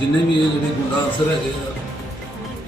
ਜਿੰਨੇ ਵੀ ਇਹ ਜਿਹੜੇ ਗੁੰਡਾ ਅਨਸਰ ਹੈਗੇ ਆ,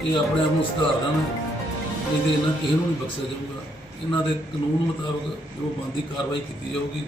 ਇਹ ਆਪਣੇ ਆਪ ਨੂੰ ਸੁਧਾਰ ਲੈਣ। ਨਹੀਂ ਤੇ ਇਹਨਾਂ ਕਿਸੇ ਨੂੰ ਨਹੀਂ ਬਖਸ਼ਿਆ ਜਾਊਗਾ। ਇਹਨਾਂ ਦੇ ਕਾਨੂੰਨ ਮੁਤਾਬਕ ਜੋ ਬਣਦੀ ਕਾਰਵਾਈ ਕੀਤੀ ਜਾਊਗੀ,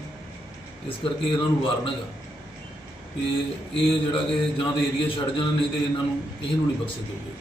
ਇਸ ਕਰਕੇ ਇਹਨਾਂ ਨੂੰ ਵਾਰਨ ਹੈਗਾ ਕਿ ਇਹ ਜਿਹੜਾ ਕਿ ਜਾਂ ਦੇ ਏਰੀਆ ਛੱਡ ਜਾਣ, ਨਹੀਂ ਤੇ ਇਹਨਾਂ ਨੂੰ ਕਿਸੇ ਨੂੰ ਨਹੀਂ ਬਖਸ਼ਿਆ ਜਾਊਗਾ।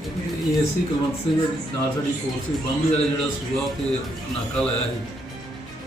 ਏਸੀ ਕੁਲਵੰਤ ਸਿੰਘ ਨਾਲ ਸਾਡੀ ਫੋਰਸ ਸੀ ਬੰਦ ਵਾਲੇ ਜਿਹੜਾ ਸੂਆ ਤੇ ਨਾਕਾ ਲਾਇਆ ਸੀ।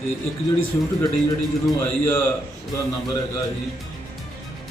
ਤੇ ਇੱਕ ਜਿਹੜੀ ਸਵਿਫਟ ਗੱਡੀ ਜਿਹੜੀ ਜਦੋਂ ਆਈ ਆ, ਉਹਦਾ ਨੰਬਰ ਹੈਗਾ ਜੀ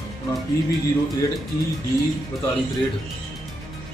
ਆਪਣਾ PB08ED 4263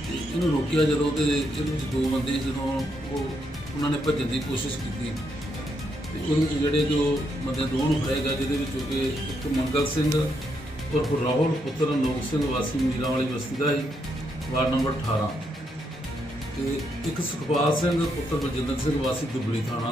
ਤੇ ਇਹਨੂੰ ਰੋਕਿਆ ਜਦੋਂ ਤੇ ਇਹਦੇ ਵਿੱਚ ਦੋ ਬੰਦੇ ਜਦੋਂ ਉਹ ਉਹਨਾਂ ਨੇ ਭੱਜਣ ਦੀ ਕੋਸ਼ਿਸ਼ ਕੀਤੀ। ਤੇ ਉਹਦੇ ਵਿੱਚ ਜਿਹੜੇ ਜੋ ਬੰਦੇ ਦੋ ਨੂੰ ਫੜੇਗਾ ਜਿਹਦੇ ਵਿੱਚੋਂ ਕਿ ਇੱਕ ਮੰਗਲ ਸਿੰਘ ਉਰਫ ਰਾਹੁਲ ਪੁੱਤਰ, ਨੋਕ ਸਿੰਘ ਵਾਸੀ ਮੀਰਾਂ ਵਾਲੀ ਬਸਤੀ ਦਾ ਹੈ ਵਾਰਡ ਨੰਬਰ 18 ਤੇ ਇੱਕ ਸੁਖਪਾਲ ਸਿੰਘ ਪੁੱਤਰ ਬਲਜਿੰਦਰ ਸਿੰਘ ਵਾਸੀ ਦੁਬਲੀ ਥਾਣਾ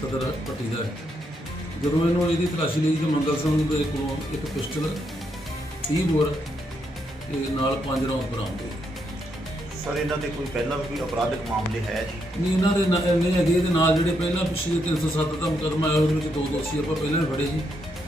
ਸਦਰ ਪੱਟੀ ਦਾ ਹੈ। ਜਦੋਂ ਇਹਨੂੰ ਇਹਦੀ ਤਲਾਸ਼ੀ ਲਈ ਤੇ ਮੰਗਲ ਸਿੰਘ ਦੇ ਕੋਲੋਂ ਇੱਕ ਪਿਸਟਲ 30 ਬੋਰ ਤੇ ਨਾਲ ਪੰਜ ਰੌਂਦ ਬਰਾਮਦ ਹੋਏ। ਸਰ ਇਹਨਾਂ ਤੇ ਕੋਈ ਪਹਿਲਾਂ ਵੀ ਕੋਈ ਅਪਰਾਧਿਕ ਮਾਮਲੇ ਹੈ ਜੀ? ਨਹੀਂ ਇਹਨਾਂ ਦੇ ਨਾਲ ਇੰਨੇ ਹੈਗੇ ਇਹਦੇ ਨਾਲ ਜਿਹੜੇ ਪਹਿਲਾਂ ਪਿਛਲੇ 307 ਦਾ ਮੁਕੱਦਮਾ ਆਇਆ ਉਹਦੇ ਵਿੱਚ ਦੋ ਦੋਸ਼ੀ ਆਪਾਂ ਪਹਿਲਾਂ ਵੀ ਫੜੇ ਸੀ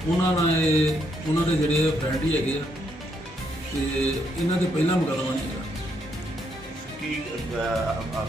ਉਹਨਾਂ ਨਾਲ ਇਹ ਉਹਨਾਂ ਦੇ ਜਿਹੜੇ ਫਰੈਂਡ ਹੀ ਹੈਗੇ ਆ ਤੇ ਇਹਨਾਂ ਦੇ ਪਹਿਲਾਂ ਮੁਕੱਦਮਾ ਨਹੀਂ ਹੈਗਾ। ਕੀ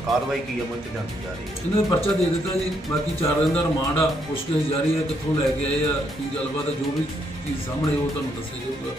ਕਾਰਵਾਈ ਕੀ ਅਮਲ ਚ ਲਿਆਂਦੀ ਜਾ ਰਹੀ ਹੈ? ਇਹਨਾਂ ਦਾ ਪਰਚਾ ਦੇ ਦਿੱਤਾ ਜੀ। ਬਾਕੀ 4 ਦਿਨ ਦਾ ਰਿਮਾਂਡ ਆ ਪੁੱਛਗਿੱਛ ਜਾਰੀ ਹੈ ਕਿੱਥੋਂ ਲੈ ਕੇ ਆਏ ਆ ਕੀ ਗੱਲਬਾਤ ਹੈ ਜੋ ਵੀ ਚੀਜ਼ ਸਾਹਮਣੇ ਉਹ ਤੁਹਾਨੂੰ ਦੱਸਿਆ ਜਾਊਗਾ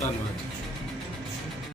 ਧੰਨਵਾਦ।